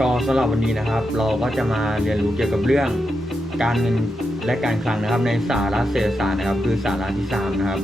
ก็สำหรับวันนี้นะครับ เราก็จะมาเรียนรู้เกี่ยวกับเรื่องการเงินและการคลังนะครับ ในสาระเศรษฐศาสตร์นะครับ คือสาระที่สามนะครับ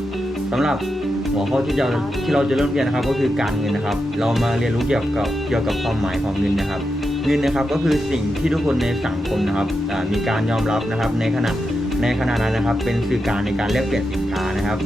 สำหรับหัวข้อที่เราที่เราจะเริ่มเรียนนะครับ ก็คือการเงินนะครับ เรามาเรียนรู้เกี่ยวกับเกี่ยวกับความหมายของเงินนะครับ เงินนะครับก็คือสิ่งที่ทุกคนในสังคมนะครับมีการยอมรับนะครับ ในขณะในขณะนั้นนะครับ เป็นสื่อกางในการแลกเปลี่ยนสินค้านะครับ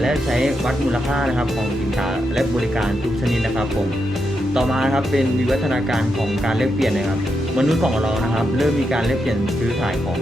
และใช้วัดมูลค่านะครับของสินค้าและบริการทุกชนิดนะครับผม ต่อมาครับเป็นวิวัฒนาการของการแลกเปลี่ยนนะครับ มนุษย์ของเรานะครับ เริ่มมีการแลกเปลี่ยนซื้อขายของ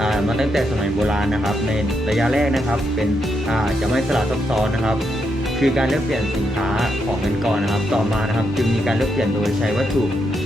อมาตั้งแต่สมัยโบราณนะครับ ในระยะแรกนะครับ เป็นจะไม่สลับซับซ้อนนะครับ คือการแลกเปลี่ยนสินค้าของเงินก่อนนะครับ ต่อมานะครับจึงมีการแลกเปลี่ยนโดยใช้วัตถุ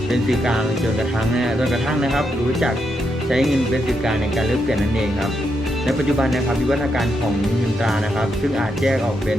เป็นสื่อกลางจนกระทั่งนะจนกระทั่งนะครับ รู้จักใช้เงินเป็นสื่อกลางในการแลกเปลี่ยนนั่นเองครับ ในปัจจุบันนะครับวิวัฒนาการของเงินตรานะครับ ซึ่งอาจแยกออกเป็น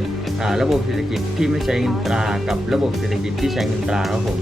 ระบบเศรษฐกิจที่ไม่ใช้เงินตรากับระบบเศรษฐกิจที่ใช้เงินตราครับผม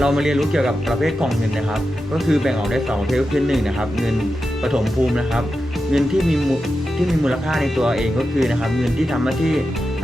เรามาเรียนรู้เกี่ยวกับประเภทของเงินนะครับ ก็คือแบ่งออกได้สองประเภทก็คือหนึ่งนะครับเงินปฐมภูมินะครับ เงินที่มีมูที่มีมูลค่าในตัวเองก็คือนะครับ เงินที่ทำหน้าที่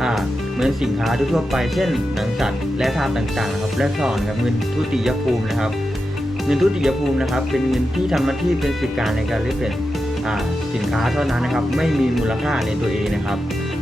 อ่าเหมือนสินค้าทั่วไป เช่นหนังสัตว์และธาตุต่างๆนะครับ และสอนครับเงินทุติยภูมินะครับ เงินทุติยภูมินะครับ เป็นเงินที่ทำหน้าที่เป็นสื่อกางในการแลกเปลี่ยน สินค้าเท่านั้นนะครับ ไม่มีมูลค่าในตัวเองนะครับ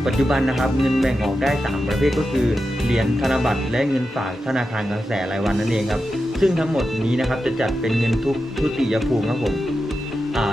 ปัจจุบันนะครับ เงินแบ่งออกได้ 3 ประเภทก็คือเหรียญธนบัตรและเงินฝากธนาคารกระแสรายวันนั่นเองครับ ซึ่งทั้งหมดนี้นะครับจะจัดเป็นเงินทุกทุติยภูมิครับผม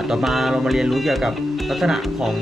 ต่อมาเรามาเรียนรู้เกี่ยวกับลักษณะของ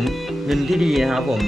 เงินที่ดีนะครับผม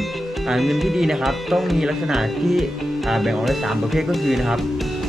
เงินที่ดีนะครับ ต้องมีลักษณะที่แบ่งออกได้สามประเภทก็คือนะครับ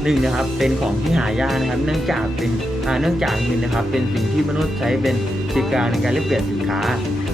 หนึ่งนะครับเป็นของที่หายากนะครับ เนื่องจากเป็นเนื่องจากเงินนะครับ เป็นสิ่งที่มนุษย์ใช้เป็น สื่อกางในการแลกเปลี่ยนสินค้า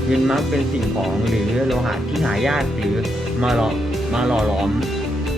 เงินมักเป็นสิ่งของหรือโลหะที่หายากหรือมาหล่อมาหล่อหลอม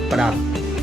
ประดับ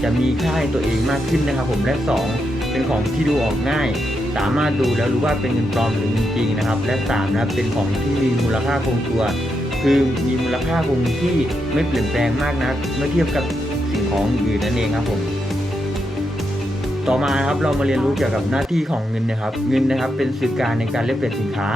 จะมีค่าในตัวเองมากขึ้นนะครับ ผมและสองเป็นของที่ดูออกง่าย สามารถดูแล้วรู้ว่าเป็นเงินปลอมหรือเงินจริงนะครับ และสามนะครับเป็นของที่มีมูลค่าคงตัว คือมีมูลค่าคงที่ไม่เปลี่ยนแปลงมากนักเมื่อเทียบกับสิ่งของอื่นนั่นเองครับผม ต่อมาครับเรามาเรียนรู้เกี่ยวกับหน้าที่ของเงินนะครับ เงินนะครับเป็นสื่อกลางในการแลกเปลี่ยนสินค้า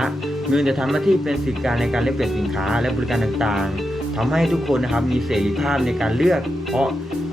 เงินจะทำหน้าที่เป็นสื่อกลางในการแลกเปลี่ยนสินค้า และบริการต่างๆทำให้ทุกคนนะครับมีเสรีภาพในการเลือก เพราะ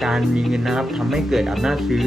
การมีเงินนะครับทำให้เกิดอำนาจซื้อ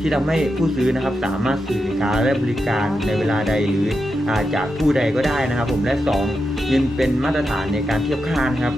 ที่ทำให้ผู้ซื้อนะครับสามารถซื้อสินค้าและบริการในเวลาใดหรืออาจจากผู้ใดก็ได้นะครับ ผมและสองเงินเป็นมาตรฐานในการเทียบค่านะครับ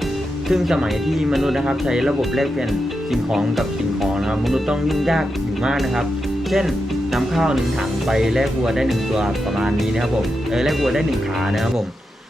ซึ่งสมัยที่มนุษย์นะครับใช้ระบบแลกเปลี่ยนสิ่งของกับสิ่งของนะครับมนุษย์ต้องยุ่งยากอยู่มากนะครับ เช่นนำข้าวหนึ่งถังไปแลกวัวได้หนึ่งตัวประมาณนี้นะครับผมเออแลกวัวได้หนึ่งขานะครับผม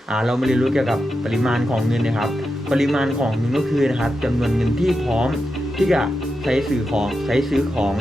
อ่าเรามาเรียนรู้เกี่ยวกับปริมาณของเงินนะครับ ปริมาณของเงินก็คือนะครับจำนวนเงินที่พร้อมที่จะใช้ซื้อของใช้ซื้อของ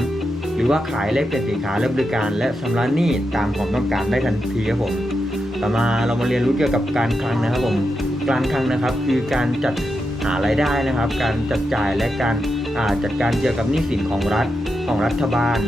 หรือว่าขายแลกเปลี่ยนสินค้าและบริการ และชำระหนี้ตามความต้องการได้ทันทีครับผมต่อมาเรามาเรียนรู้เกี่ยวกับการคลังนะครับผมการคลังนะครับ คือการจัดหารายได้นะครับ การจัดจ่ายและการจัดการเกี่ยวกับหนี้สินของรัฐของรัฐบาล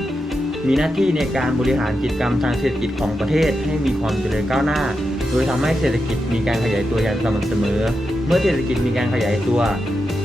มีหน้าที่ในการบริหารกิจกรรมทางเศรษฐกิจของประเทศให้มีความเจริญก้าวหน้า โดยทำให้เศรษฐกิจมีการขยายตัวอย่างสม่ำเสมอ เมื่อเศรษฐกิจมีการขยายตัว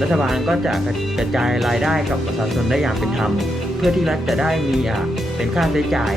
รัฐบาลก็จะกระจายรายได้กับประชาชนได้อย่างเป็นธรรม เพื่อที่รัฐจะได้มีอะเป็นค่าใช้จ่าย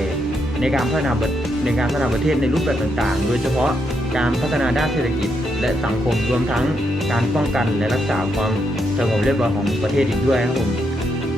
ในการพัฒนาประในการพัฒนาประเทศในรูปแบบต่างๆ โดยเฉพาะการพัฒนาด้านเศรษฐกิจ และสังคมรวมทั้งการป้องกันและรักษาความสงบเรียบร้อยของประเทศอีกด้วยครับผม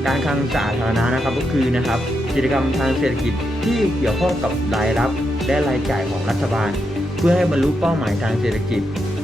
การคลังสาธารณะนะครับก็คือนะครับ กิจกรรมทางเศรษฐกิจที่เกี่ยวข้องกับรายรับและรายจ่ายของรัฐบาล เพื่อให้บรรลุเป้าหมายทางเศรษฐกิจ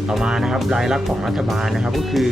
ต่อมานะครับรายรับของรัฐบาลนะครับก็คือ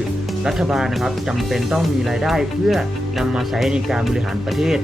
รัฐบาลนะครับจำเป็นต้องมีรายได้เพื่อนำมาใช้ในการบริหารประเทศ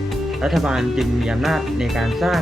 รัฐบาลจึงมีอำนาจในการสร้าง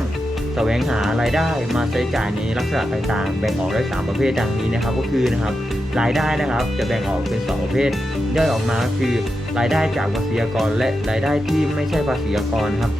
แสวงหารายได้มาใช้จ่ายในลักษณะต่างๆ แบ่งออกได้สามประเภทดังนี้นะครับก็คือนะครับรายได้นะครับจะแบ่งออกเป็นสองประเภทย่อยออกมาคือ รายได้จากภาษีกรและรายได้ที่ไม่ใช่ภาษีกรครับ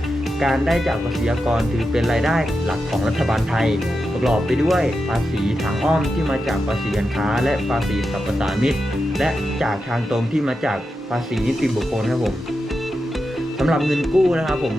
การได้จากภาษีอากรถือเป็นรายได้หลักของรัฐบาลไทย ประกอบไปด้วยภาษีทางอ้อมที่มาจากภาษีการค้า และภาษีสรรพสามิตและจากทางตรงที่มาจากภาษีนิติบุคคลครับผมสำหรับเงินกู้นะครับผม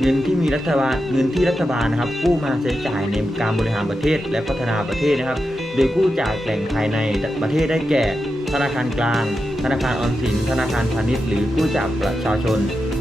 เงินที่มีรัฐบาลเงินที่รัฐบาลนะครับกู้มาใช้จ่ายในการบริหารประเทศและพัฒนาประเทศนะครับ โดยกู้จากแหล่งภายในประเทศได้แก่ ธนาคารกลาง ธนาคารออมสิน ธนาคารพาณิชย์ หรือกู้จากประชาชน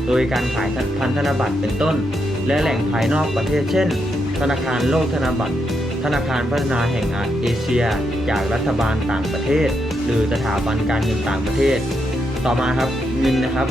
โดยการขายพันธนบัตรเป็นต้น และแหล่งภายนอกประเทศเช่น ธนาคารโลกธนบัตร ธนาคารพัฒนาแห่งเอเชีย จากรัฐบาลต่างประเทศ หรือสถาบันการเงินต่างประเทศ ต่อมาครับเงินนะครับ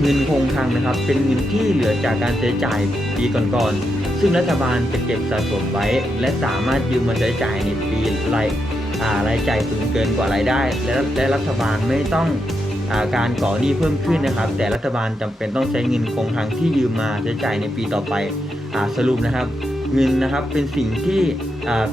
เงินคงคลังนะครับ เป็นเงินที่เหลือจากการใช้จ่ายปีก่อนๆซึ่งรัฐบาลจะเก็บสะสมไว้ และสามารถยืมมาใช้จ่ายในปีรายรายจ่ายสูงเกินกว่ารายได้ และและรัฐบาลไม่ต้อง การก่อหนี้เพิ่มขึ้นนะครับ แต่รัฐบาลจำเป็นต้องใช้เงินคงคลังที่ยืมมาใช้จ่ายในปีต่อไปอสรุปนะครับ เงินนะครับเป็นสิ่งที่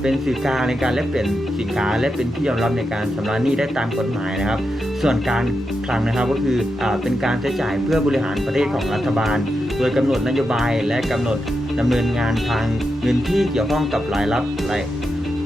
เป็นสื่อกลางในการแลกเปลี่ยนสินค้า และเป็นที่ยอมรับในการชำระหนี้ได้ตามกฎหมายนะครับ ส่วนการคลังนะครับก็คืออเป็นการใช้จ่ายเพื่อบริหารประเทศของรัฐบาล โดยกำหนดนโยบายและกำหนดดำเนินงานทางเงินที่เกี่ยวข้องกับรายรับราย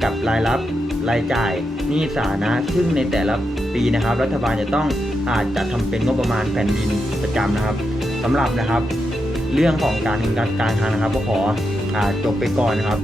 กับรายรับรายจ่ายหนี้สาธารณะซึ่งในแต่ละปีนะครับ รัฐบาลจะต้อง อาจจะทำเป็นงบประมาณแผ่นดินประจำนะครับสำหรับนะครับ เรื่องของการเงินการการคลังนะครับก็ขออจบไปก่อนนะครับ